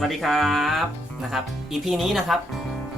สวัสดีครับนะครับ EP นี้นะครับ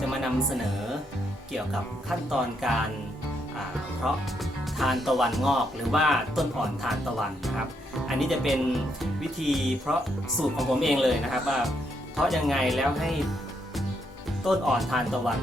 จะมานำเสนอเกี่ยวกับขั้นตอนการเพาะทานตะวันงอก หรือว่าต้นอ่อนทานตะวันนะครับ อันนี้จะเป็นวิธีเพาะสูตรของผมเองเลยนะครับ ว่าเพาะยังไงแล้วให้ต้นอ่อนทานตะวัน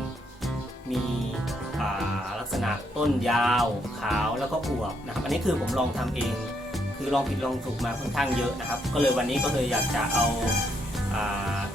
มีลักษณะต้นยาว ขาวแล้วก็อวบนะครับ อันนี้คือผมลองทำเอง คือลองผิดลองถูกมาค่อนข้างเยอะนะครับ ก็เลยวันนี้ก็เลยอยากจะเอา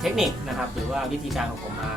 เทคนิคนะครับหรือว่าวิธีการของผมมา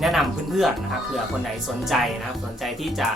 แนะนำเพื่อนๆนะครับเผื่อคนไหนสนใจนะครับสนใจที่จะ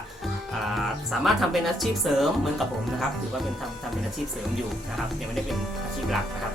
สามารถทำเป็นอาชีพเสริมเหมือนกับผมนะครับถือว่าเป็นทำทำเป็นอาชีพเสริมอยู่นะครับยังไม่ได้เป็นอาชีพหลักนะครับ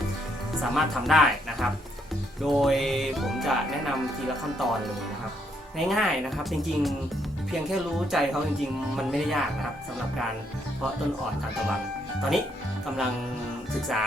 สามารถทำได้นะครับ โดยผมจะแนะนำทีละขั้นตอนเลยนะครับง่ายๆนะครับจริงๆเพียงแค่รู้ใจเขาจริงๆ มันไม่ได้ยากนะครับสำหรับการเพาะต้นอ่อนทานตะวัน ตอนนี้กำลังศึกษา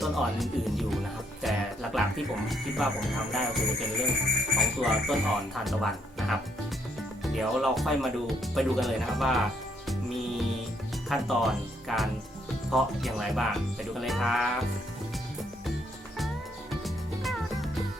ต้นอ่อนอื่นๆอยู่นะครับ แต่หลักๆที่ผมคิดว่าผมทำได้ก็คือเป็นเรื่องของตัวต้นอ่อนทานตะวันนะครับ เดี๋ยวเราค่อยมาดูไปดูกันเลยนะครับว่า มีขั้นตอนการเพาะอย่างไรบ้างไปดูกันเลยครับ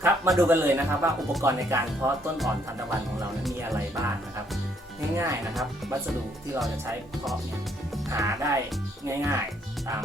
ครับมาดูกันเลยนะครับว่าอุปกรณ์ในการเพาะต้นอ่อนทานตะวันของเรานั้นมีอะไรบ้างนะครับ ง่ายๆนะครับ วัสดุที่เราจะใช้เพาะเนี่ยหาได้ง่าย ๆ ตาม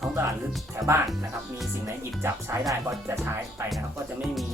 ท้องตลาดหรือแถวบ้านนะครับ มีสิ่งไหนหยิบจับใช้ได้ก็จะใช้ไปนะครับ ก็จะไม่มี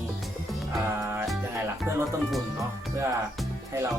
ยังไงล่ะเพื่อลดต้นทุนเนาะเพื่อให้เรา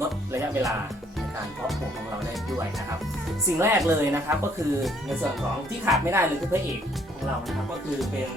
ลดระยะเวลาในการเพาะปลูกของเราได้ด้วยนะครับ สิ่งแรกเลยนะครับก็คือในส่วนของที่ขาดไม่ได้เลยคือพระเอกของเรานะครับก็คือเป็น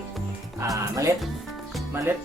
เมล็ดเมล็ด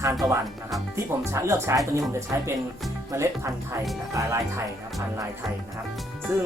ทานตะวันนะครับ ที่ผมเลือกใช้ตัวนี้ผมจะใช้เป็นเมล็ดพันธุ์ไทยนะลายไทยนะครับพันธุ์ลายไทยนะครับ ซึ่ง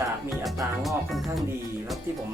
จะมีอัตรางอกค่อนข้างดีแล้วที่ผม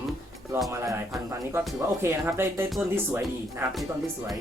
ลองมาหลายๆพันธุ์พันธุ์นี้ก็ถือว่าโอเคนะครับได้ได้ต้นที่สวยดีนะครับได้ต้นที่สวย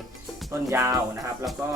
ต้นยาวนะครับ แล้วก็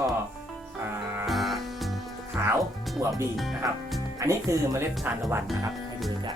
ขาวอวบดีนะครับ อันนี้คือเมล็ดทานตะวันนะครับให้ดูใกล้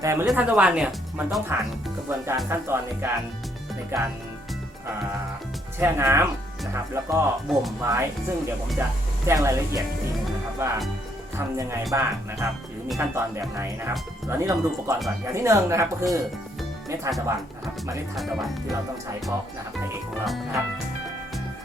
แต่เมล็ดทานตะวันเนี่ยมันต้องผ่านกระบวนการขั้นตอนในการในการแช่น้ำนะครับ แล้วก็บ่มไว้ ซึ่งเดี๋ยวผมจะแจ้งรายละเอียดอีกทีหนึงนะครับว่า ทำยังไงบ้างนะครับ หรือมีขั้นตอนแบบไหนนะครับตอนนี้เรามาดูอุปกรณ์ก่อนอย่างที่หนึ่งนะครับก็คือเม็ดทานตะวันนะครับเมล็ดทานตะวันที่เราต้องใช้เพาะนะครับในเอกของเรานะครับ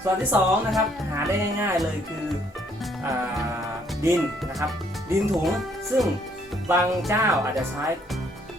ส่วนที่สองนะครับหาได้ง่าย ๆเลยคืออดินนะครับ ดินถุงซึ่งบางเจ้าอาจจะใช้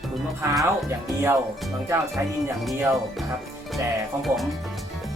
ถุงมะพร้าวอย่างเดียว บางเจ้าใช้ดินอย่างเดียวนะครับ แต่ของผม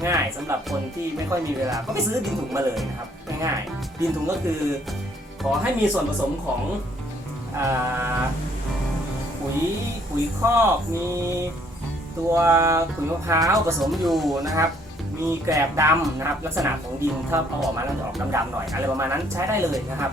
ง่ายสำหรับคนที่ไม่ค่อยมีเวลาก็ไปซื้อดินถุงมาเลยนะครับง่ายๆดินถุงก็คือ ขอให้มีส่วนผสมของอปุ๋ยปุ๋ยคอกมีตัวปุ๋ยมะพร้าวผสมอยู่นะครับ มีแกลบดำนะครับ ลักษณะของดินถ้าเอาออกมาแล้วจะออกดำๆหน่อยอะไรประมาณนั้นใช้ได้เลยนะครับ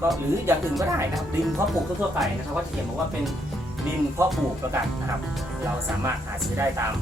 ก็หรืออย่างอื่นก็ได้นะครับดินเพาะปลูกทั่วไปนะครับก็จะเขียนบอกว่าเป็นดินเพาะปลูกแล้วกันนะครับ เราสามารถหาซื้อได้ตาม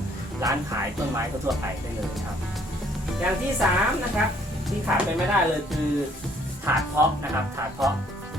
ร้านขายต้นไม้ทั่วไปได้เลยครับ อย่างที่3นะครับที่ขาดไปไม่ได้เลยคือ ถาดเพาะนะครับถาดเพาะ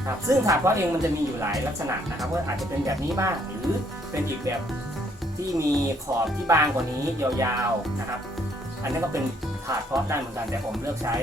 ครับซึ่งถาดเพาะเองมันจะมีอยู่หลายลักษณะนะครับว่าอาจจะเป็นแบบนี้บ้างหรือเป็นอีกแบบที่มีขอบที่บางกว่านี้ยาวๆนะครับ อันนี้ก็เป็นถาดเพาะได้เหมือนกัน แต่ผมเลือกใช้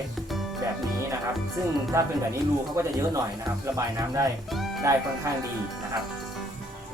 แบบนี้นะครับ ซึ่งถ้าเป็นแบบนี้รูเขาก็จะเยอะหน่อยนะครับ ระบายน้ำได้ได้ค่อนข้างดีนะครับ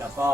แล้วก็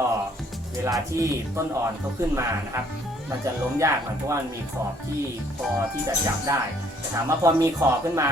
เวลาที่ต้นอ่อนเขาขึ้นมานะครับ มันจะล้มยากหน่อยเพราะว่ามันมีขอบที่พอที่จะจับได้แต่ถามว่าพอมีขอบขึ้นมา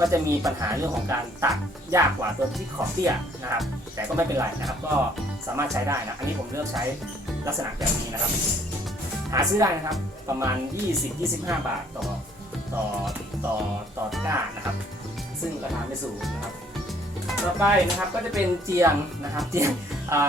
ก็จะมีปัญหาเรื่องของการตัดยากกว่าตัวที่ขอบเตี้ยนะครับ แต่ก็ไม่เป็นไรนะครับ ก็สามารถใช้ได้นะ อันนี้ผมเลือกใช้ลักษณะแบบนี้นะครับ หาซื้อได้นะครับ ประมาณ 20-25 บาทต่อต่อต่อต่อกร้านะครับ ซึ่งราคาไม่สูงนะครับ ต่อไปนะครับก็จะเป็นเจียงนะครับเจียงอ่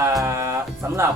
าสำหรับ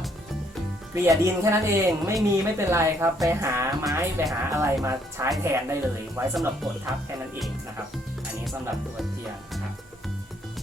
เกลี่ยดินแค่นั้นเองไม่มีไม่เป็นไรครับ ไปหาไม้ไปหาอะไรมาใช้แทนได้เลย ไว้สำหรับกดทับแค่นั้นเองนะครับ อันนี้สำหรับตัวเทียนนะครับ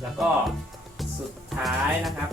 แล้วก็สุดท้ายนะครับ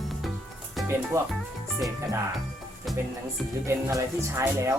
จะเป็นพวกเศษกระดาษ จะเป็นหนังสือเป็นอะไรที่ใช้แล้ว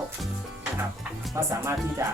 นะครับ ก็สามารถที่จะ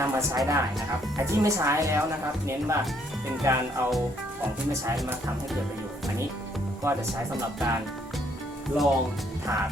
นำมาใช้ได้นะครับไอ้ที่ไม่ใช้แล้วนะครับ เน้นว่าเป็นการเอาของที่ไม่ใช้มาทำให้เกิดประโยชน์ อันนี้ก็จะใช้สำหรับการลองถาด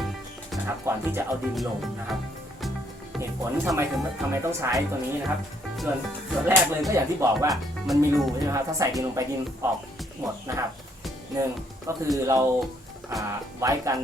นะครับ ก่อนที่จะเอาดินลงนะครับ เหตุผลทำไมถึงทำไมต้องใช้ตัวนี้นะครับ ส่วนส่วนแรกเลยก็อย่างที่บอกว่ามันมีรูใช่ไหมครับถ้าใส่ดินลงไปดินออกหมดนะครับหนึ่งก็คือเราอ่าไว้กัน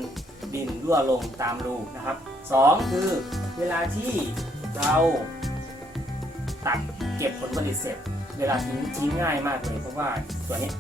ดินรั่วลงตามรูนะครับสองคือเวลาที่เราตัดเก็บผลผลิตเสร็จ เวลาทิ้งทิ้งง่ายมากเลย เพราะว่าตัวนี้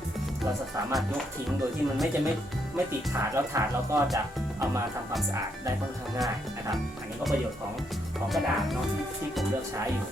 เราจะสามารถยกทิ้งโดยที่มันไม่จะไม่ไม่ติดถาดแล้วถาดเราก็จะ เอามาทำความสะอาดได้ค่อนข้างง่ายนะครับ อันนี้ก็ประโยชน์ของของกระดาษเนาะที่ผมเลือกใช้อยู่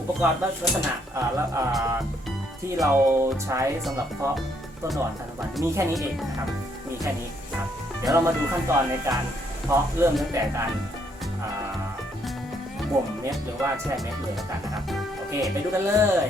อุปกรณ์ลักษณะที่เราใช้สำหรับเพาะต้นอ่อนทานตะวันมีแค่นี้เองนะครับ มีแค่นี้ครับ เดี๋ยวเรามาดูขั้นตอนในการเพาะเริ่มตั้งแต่การบ่มเม็ดหรือว่าแช่เม็ดเลยแล้วกันนะครับ โอเค ไปดูกันเลย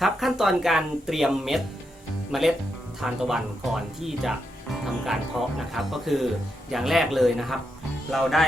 ครับขั้นตอนการเตรียมเม็ดเมล็ด ทานตะวันก่อนที่จะทำการเพาะนะครับ ก็คืออย่างแรกเลยนะครับ เราได้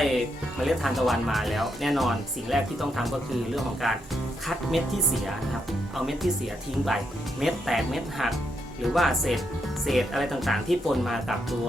เมล็ดทานตะวันมาแล้ว แน่นอนสิ่งแรกที่ต้องทำก็คือเรื่องของการคัดเม็ดที่เสียนะครับ เอาเม็ดที่เสียทิ้งไป เม็ดแตกเม็ดหัก หรือว่าเศษเศษอะไรต่างๆ ที่ปนมากับตัว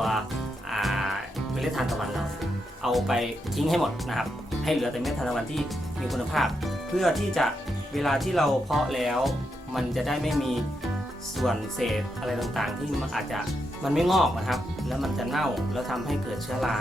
เมล็ดทานตะวันเรา เอาไปทิ้งให้หมดนะครับ ให้เหลือแต่เม็ดทานตะวันที่มีคุณภาพ เพื่อที่จะเวลาที่เราเพาะแล้ว มันจะได้ไม่มี ส่วนเศษอะไรต่างๆ ที่มันอาจจะมันไม่งอกนะครับ แล้วมันจะเน่าแล้วทำให้เกิดเชื้อรา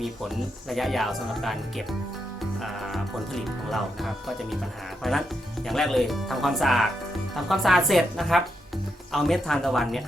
มีผลระยะยาวสำหรับการเก็บผลผลิตของเรานะครับ ก็จะมีปัญหาเพราะฉะนั้นอย่างแรกเลยทำความสะอาดทำความสะอาดเสร็จนะครับ เอาเม็ดทานตะวันเนี่ย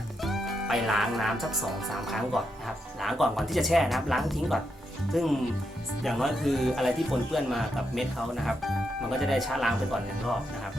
ไปล้างน้ำสักสองสามครั้งก่อนนะครับล้างก่อนก่อนที่จะแช่นะครับ ล้างทิ้งก่อน ซึ่งอย่างน้อยคืออะไรที่ปนเปื้อนมากับเม็ดเขานะครับ มันก็จะได้ชะล้างไปก่อนหนึ่งรอบนะครับ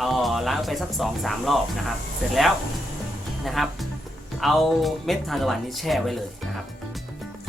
เอาล้างไปสัก2อสามรอบนะครับ เสร็จแล้วนะครับ เอาเม็ดทานตะวันนี้แช่ไว้เลยนะครับ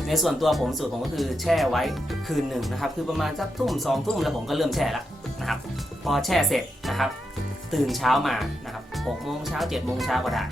ในส่วนตัวผมสูตรผมก็คือแช่ไว้คืนหนึ่งนะครับ คือประมาณสักทุ่มสองทุ่มแล้วผมก็เริ่มแช่แล้วนะครับ พอแช่เสร็จนะครับ ตื่นเช้ามานะครับหกโมงเช้าเจ็ดโมงเช้าก็ได้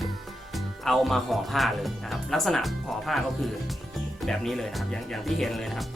เอามาห่อผ้าเลยนะครับ ลักษณะห่อผ้าก็คือแบบนี้เลยนะครับ อย่างอย่างที่เห็นเลยนะครับ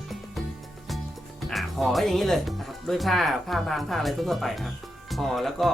ห่อไว้อย่างนี้เลยนะครับ ด้วยผ้าผ้าบางผ้าอะไรทั่วๆไปนะครับห่อแล้วก็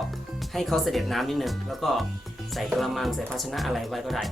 ให้เขาเสด็จน้ำนิดนึงแล้วก็ใส่กระมังใส่ภาชนะอะไรไว้ก็ได้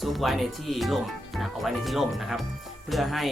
ซุกไว้ในที่ร่มนะเอาไว้ในที่ร่มนะครับ เพื่อให้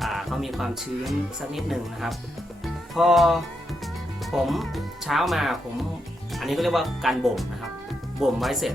อ่าเขามีความชื้นสักนิดหนึ่งนะครับ พอผมเช้ามาผมอันนี้ก็เรียกว่าการบ่มนะครับบ่มไว้เสร็จ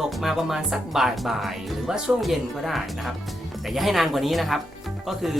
ตกมาประมาณสักบ่ายบ่ายหรือว่าช่วงเย็นก็ได้นะครับ แต่อย่าให้นานกว่านี้นะครับ ก็คือ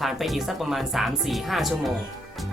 ผ่านไปอีกสักประมาณ 3 4 5 ชั่วโมง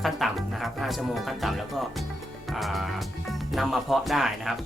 ขั้นต่ำนะครับ 5 ชั่วโมงขั้นต่ำแล้วก็ นำมาเพาะได้นะครับ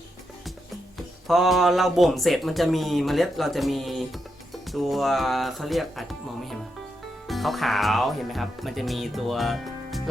พอเราบ่มเสร็จมันจะมีเมล็ดเราจะมีตัวเขาเรียกอาจมองไม่เห็นไหมขาวเห็นไหมครับ มันจะมีตัว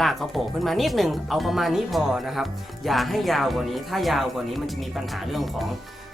รากเขาโผล่ขึ้นมานิดหนึ่งเอาประมาณนี้พอนะครับ อย่าให้ยาวกว่านี้ ถ้ายาวกว่านี้มันจะมีปัญหาเรื่องของ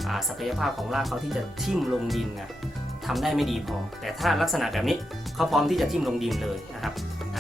อศักยภาพของรากเขาที่จะทิ่มลงดินนะทำได้ไม่ดีพอ แต่ถ้าลักษณะแบบนี้เขาพร้อมที่จะทิ่มลงดินเลยนะครับ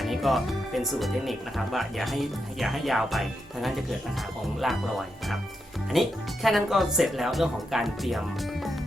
อันนี้ก็เป็นสูตรเทคนิคนะครับ ว่าอย่าให้อย่าให้ยาวไปเพราะงั้นจะเกิดปัญหาของรากลอยนะครับ อันนี้แค่นั้นก็เสร็จแล้วเรื่องของการเตรียม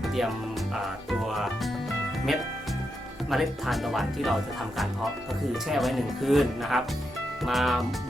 เตรียมตัวเม็ดเมล็ดทานตะวันที่เราจะทำการเพาะก็คือแช่ไว้หนึ่งคืนนะครับ มา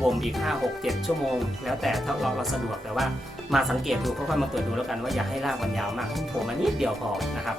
บ่มอีก 5 6 7 ชั่วโมง แล้วแต่ถ้าเราเราสะดวกแต่ว่ามาสังเกตดูค่อยๆมาเปิดดูแล้วกันว่าอย่าให้รากมันยาวมากผมมานิดเดียวพอนะครับ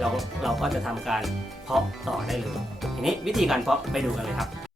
เราเราก็จะทำการเพาะต่อได้เลยทีนี้วิธีการเพาะไปดูกันเลยครับ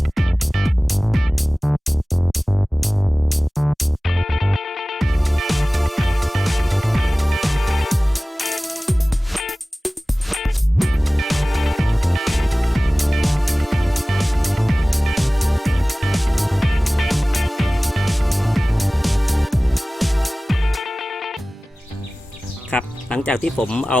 จากที่ผมเอา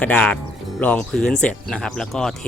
กระดาษรองพื้นเสร็จนะครับ แล้วก็เท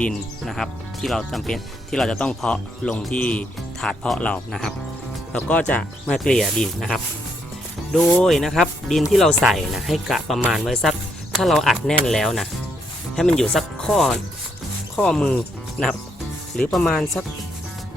ดินนะครับ ที่เราจำเป็นที่เราจะต้องเพาะลงที่ถาดเพาะเรานะครับเราก็จะมาเกลี่ยดินนะครับ โดยนะครับดินที่เราใส่นะให้กะประมาณไว้สัก ถ้าเราอัดแน่นแล้วนะให้มันอยู่สักข้อข้อมือนะครับ หรือประมาณสัก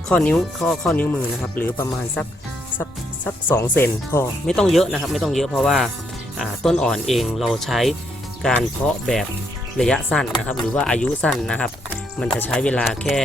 ข้อนิ้วข้อข้อนิ้วมือนะครับ หรือประมาณสักสักสักสองเซนพอไม่ต้องเยอะนะครับ ไม่ต้องเยอะเพราะว่าอ่า ต้นอ่อนเองเราใช้การเพาะแบบระยะสั้นนะครับ หรือว่าอายุสั้นนะครับ มันจะใช้เวลาแค่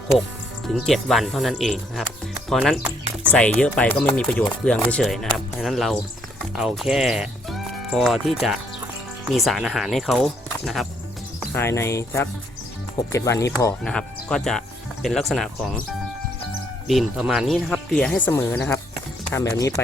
6ถึง7วันเท่านั้นเองนะครับ เพราะนั้นใส่เยอะไปก็ไม่มีประโยชน์เปลืองเฉยๆนะครับ เพราะฉะนั้นเราเอาแค่พอที่จะมีสารอาหารให้เขานะครับ ภายในสัก6-7 วันนี้พอนะครับ ก็จะเป็นลักษณะของดินประมาณนี้นะครับเกลี่ยให้เสมอนะครับทำแบบนี้ไป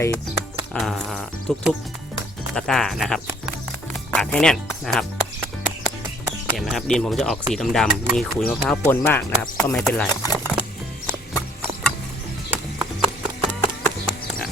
ทุกๆ ตะกร้านะครับปาดให้แน่นนะครับ เห็นไหมครับดินผมจะออกสีดำๆมีขุยมะพร้าวปนบ้างนะครับ ก็ไม่เป็นไร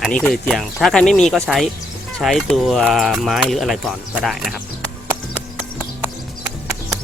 อันนี้คือเจียง ถ้าใครไม่มีก็ใช้ใช้ตัวไม้หรืออะไรก่อนก็ได้นะครับ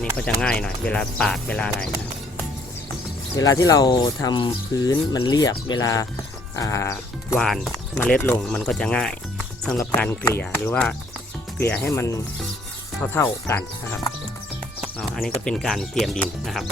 นนี้ก็จะง่ายหน่อยเวลาปาดเวลาอะไรนะเวลาที่เราทำพื้นมันเรียบเวลาอ่าหวานเมล็ดลงมันก็จะง่าย สำหรับการเกลี่ยหรือว่าเกลี่ยให้มันเท่าๆกันนะครับอันนี้ก็เป็นการเตรียมดินนะครับ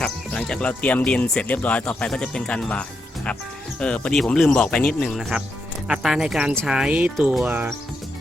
ครับ หลังจากเราเตรียมดินเสร็จเรียบร้อยต่อไปก็จะเป็นการหว่านครับเออพอดีผมลืมบอกไปนิดนึงนะครับ อัตราในการใช้ตัว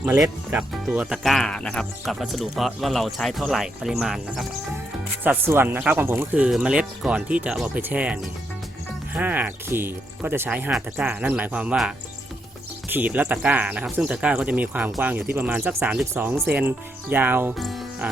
เมล็ดกับตัวตะกร้านะครับ กับวัสดุเพราะว่าเราใช้เท่าไหร่ปริมาณนะครับ สัดส่วนนะครับของผมก็คือเมล็ดก่อนที่จะเอาไปแช่นี่ ห้าขีดก็จะใช้ห้าตะกร้า นั่นหมายความว่าขีดและตะกร้านะครับ ซึ่งตะกร้าก็จะมีความกว้างอยู่ที่ประมาณสัก 32 เซนยาวอ่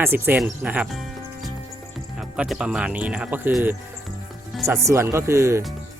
า50 เซนนะครับครับ ก็จะประมาณนี้นะครับก็คือสัดส่วนก็คือ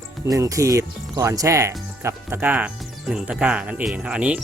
1 ขีดก่อนแช่กับตะกร้า 1 ตะกร้านั่นเองครับอันนี้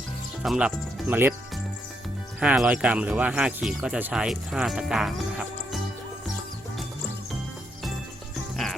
สำหรับเมล็ด 500 กรัม หรือว่า 5 ขีดก็จะใช้ 5 ตะกร้านะครับ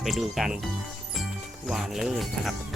ไปดูกัน วานเลยนะครับ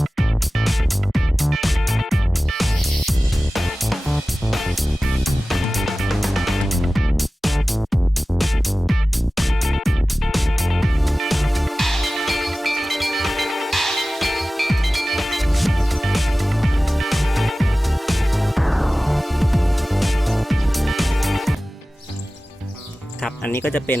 นนี้ก็จะเป็น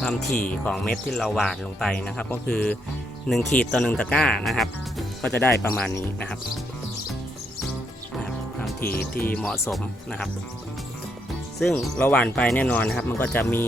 ความถี่ของเม็ดที่เราหว่านลงไปนะครับ ก็คือ 1 ขีดต่อ1ตะกร้านะครับ ก็จะได้ประมาณนี้นะครับความถี่ที่เหมาะสมนะครับ ซึ่งเราหว่านไปแน่นอนนะครับ มันก็จะมี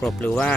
กรบหรือว่า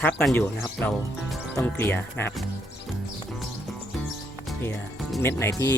ทับกันอยู่นะครับ เราต้องเกลี่ยนะครับเกลี่ยเม็ดไหนที่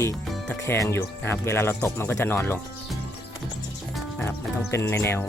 ตะแคงอยู่นะครับ เวลาเราตบมันก็จะนอนลงนะครับ มันต้องเป็นในแนว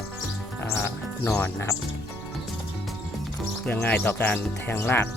นอนนะครับเพื่อง่ายต่อการแทงราก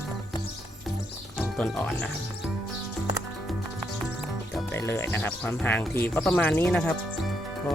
ของต้นอ่อนนะครับจบได้เลยนะครับ ความห่างทีก็ประมาณนี้นะครับ ก็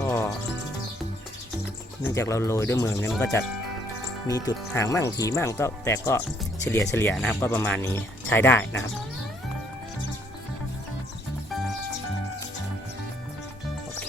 เนื่องจากเราโรยด้วยมือเนี่ยมันก็จะมีจุดห่างมั่งทีมั่งก็แต่ก็เฉลี่ยเฉลี่ยนะครับ ก็ประมาณนี้ใช้ได้นะครับโอเค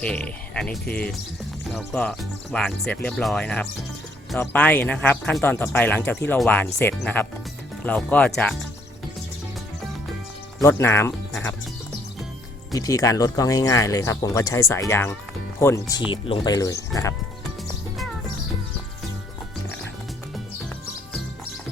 อันนี้คือเราก็ หวานเสร็จเรียบร้อยนะครับ ต่อไปนะครับขั้นตอนต่อไปหลังจากที่เราหวานเสร็จนะครับ เราก็จะลดน้ำนะครับ วิธีการลดก็ง่าย ๆ เลยครับ ผมก็ใช้สายยางพ่นฉีดลงไปเลยนะครับ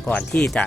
ก่อนที่จะ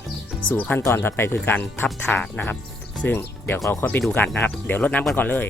สู่ขั้นตอนต่อไปคือการพับถาดนะครับ ซึ่งเดี๋ยวเราค่อยไปดูกันนะครับ เดี๋ยวลดน้ำกันก่อนเลย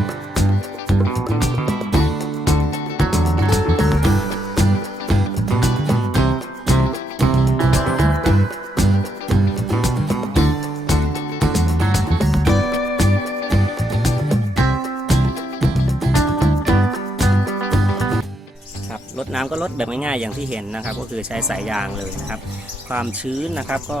ลดน้ำก็ลดแบบง่ายๆอย่างที่เห็นนะครับ ก็คือใช้สายยางเลยนะครับ ความชื้นนะครับก็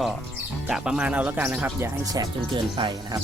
กะประมาณเอาแล้วกันนะครับ อย่าให้แฉะจนเกินไปนะครับ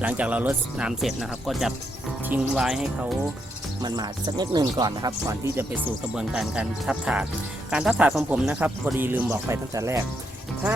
หลังจากเราลดน้ำเสร็จนะครับ ก็จะทิ้งไว้ให้เขามันมาสักนิดหนึ่งก่อนนะครับก่อนที่จะไปสู่กระบวนการการทับถาด การทับถาดของผมนะครับพอดีลืมบอกไปตั้งแต่แรก ถ้า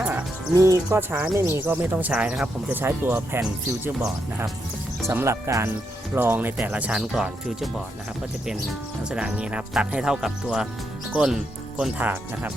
มีก็ใช้ไม่มีก็ไม่ต้องใช้นะครับ ผมจะใช้ตัวแผ่นฟิวเจอร์บอร์ดนะครับ สำหรับการรองในแต่ละชั้นก่อนฟิวเจอร์บอร์ดนะครับ ก็จะเป็นลักษณะนี้นะครับ ตัดให้เท่ากับตัวก้นก้นถาดนะครับ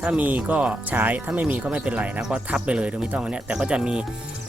ถ้ามีก็ใช้ถ้าไม่มีก็ไม่เป็นไรนะก็ทับไปเลยโดยไม่ต้องอันเนี้ยแต่ก็จะมี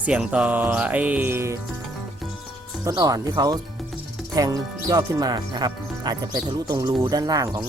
เสี่ยงต่อไอ้ต้นอ่อนที่เขาแทงยอดขึ้นมานะครับ อาจจะไปทะลุตรงรูด้านล่างของ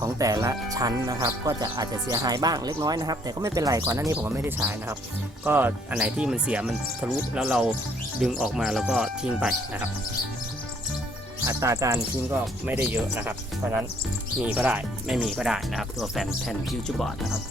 ของแต่ละชั้นนะครับ ก็จะอาจจะเสียหายบ้างเล็กน้อยนะครับ แต่ก็ไม่เป็นไรก่อนหน้านี้ผมก็ไม่ได้ใช้นะครับ ก็อันไหนที่มันเสียมันทะลุแล้วเราดึงออกมาแล้วก็ทิ้งไปนะครับ อัตราการทิ้งก็ไม่ได้เยอะนะครับ เพราะฉะนั้นมีก็ได้ไม่มีก็ได้นะครับ ตัวแฟนแผ่นฟิวเจอร์บอร์ดนะครับ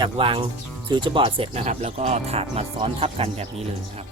จากวางฟิวเจอร์บอร์ดเสร็จนะครับ แล้วก็ถาดมาซ้อนทับกันแบบนี้เลยนะครับ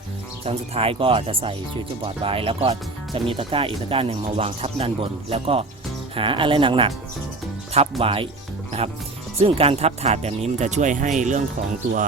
ชั้นสุดท้ายก็จะใส่ฟิวเจอร์บอร์ดไว้ แล้วก็จะมีตะกร้าอีกตะกร้าหนึ่งมาวางทับด้านบน แล้วก็หาอะไรหนักๆทับไว้นะครับ ซึ่งการทับถาดแบบนี้มันจะช่วยให้เรื่องของตัว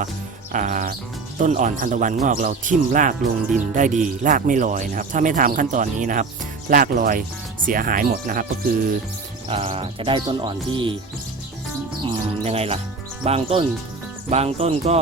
ต้นอ่อนทันตะวันงอกเราทิ่มรากลงดินได้ดีรากไม่ลอยนะครับ ถ้าไม่ทำขั้นตอนนี้นะครับรากลอยเสียหายหมดนะครับ ก็คืออจะได้ต้นอ่อนที่ยังไงล่ะ บางต้น บางต้นก็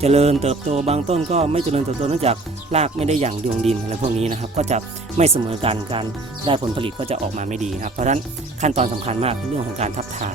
เจริญเติบโต บางต้นก็ไม่เจริญเติบโตเนื่องจากรากไม่ได้อย่างดวงดินอะไรพวกนี้นะครับ ก็จะไม่เสมอกันการได้ผลผลิตก็จะออกมาไม่ดีครับ เพราะฉะนั้นขั้นตอนสำคัญมากเรื่องของการทับถาด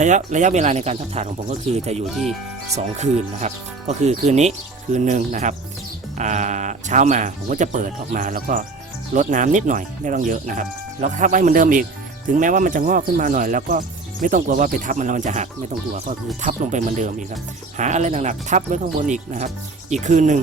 ระยะระยะเวลาในการทับถาดของผมก็คือจะอยู่ที่ 2 คืนนะครับ ก็คือคืนนี้คืนหนึ่งนะครับเช้ามาผมก็จะเปิดออกมา แล้วก็ลดน้ำนิดหน่อยไม่ต้องเยอะนะครับแล้วทับไว้เหมือนเดิมอีก ถึงแม้ว่ามันจะงอกขึ้นมาหน่อย แล้วก็ ไม่ต้องกลัวว่าไปทับมันแล้วมันจะหักไม่ต้องกลัวก็คือทับลงไปเหมือนเดิมอีกครับ หาอะไรหนักๆทับไว้ข้างบนอีกนะครับ อีกคืนหนึ่ง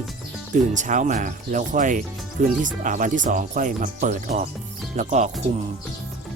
ตื่นเช้ามาแล้วค่อยคืนที่วันที่สองค่อยมาเปิดออก แล้วก็คุม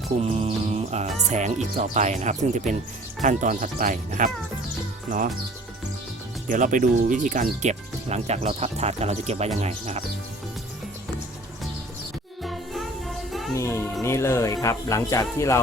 คุมแสงอีกต่อไปนะครับ ซึ่งจะเป็นขั้นตอนถัดไปนะครับเนาะเดี๋ยวเราไปดูวิธีการเก็บหลังจากเราทับถาดกันเราจะเก็บไว้ยังไงนะครับนี่นี่เลยครับหลังจากที่เรา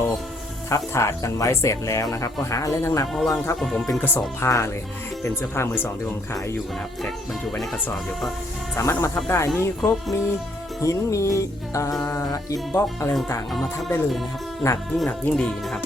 ทับถาดกันไว้เสร็จแล้วนะครับ ก็หาอะไรหนักๆมาวางทับของผมเป็นกระสอบผ้าเลย เป็นเสื้อผ้ามือสองที่ผมขายอยู่นะครับแต่บรรจุไว้ในกระสอบเดี๋ยวก็สามารถเอามาทับได้มีครกมีหินมีอิฐบล็อกอะไรต่างๆเอามาทับได้เลยนะครับ หนักยิ่งหนักยิ่งดีนะครับ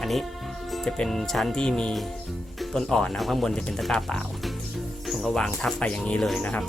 อันนี้จะเป็นชั้นที่มีต้นอ่อนนะข้างบนจะเป็นตะกร้าเปล่าผมก็วางทับไปอย่างนี้เลยนะครับ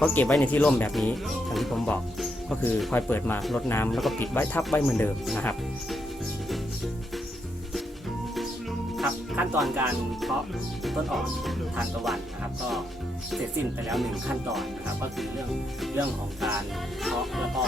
ก็เก็บไว้ในที่ร่มแบบนี้อย่างที่ผมบอกก็คือคอยเปิดมาลดน้ำแล้วก็ปิดไว้ทับไว้เหมือนเดิมนะครับ ขั้นตอนการเพาะต้นอ่อนทานตะวันนะครับ ก็เสร็จสิ้นไปแล้วหนึ่งขั้นตอนนะครับ ก็คือเรื่องเรื่องของการเพาะแล้วก็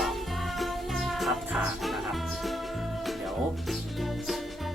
ทับถาดนะครับ เดี๋ยว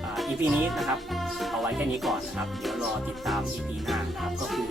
อ่า EP นี้นะครับ เอาไว้แค่นี้ก่อนนะครับ เดี๋ยวรอติดตาม EP หน้านะครับ ก็คือ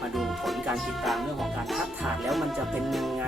มาดูผลการติดตามเรื่องของการทับถาดแล้วมันจะเป็นยังไง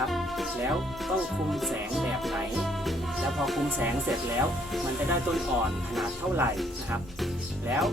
นะครับ แล้วต้องคุมแสงแบบไหน แล้วพอคุมแสงเสร็จแล้ว มันจะได้ต้นอ่อนขนาดเท่าไหร่นะครับ แล้ว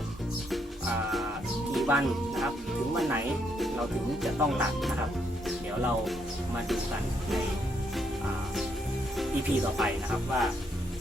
กี่วันนะครับ ถึงวันไหนเราถึงจะต้องตัดนะครับ เดี๋ยวเรามาดูกันใน EP ต่อไปนะครับว่า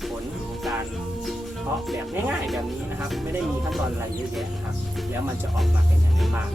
ผลการเพาะแบบง่ายๆแบบนี้นะครับ ไม่ได้มีขั้นตอนอะไรเยอะแยะนะครับ แล้วมันจะออกมาเป็นย่างไรบ้าง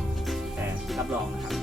แต่รับรองนะครับ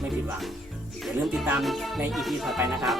ไม่ผิดหวัง อย่าลืมติดตามใน EP ต่อไปนะครับ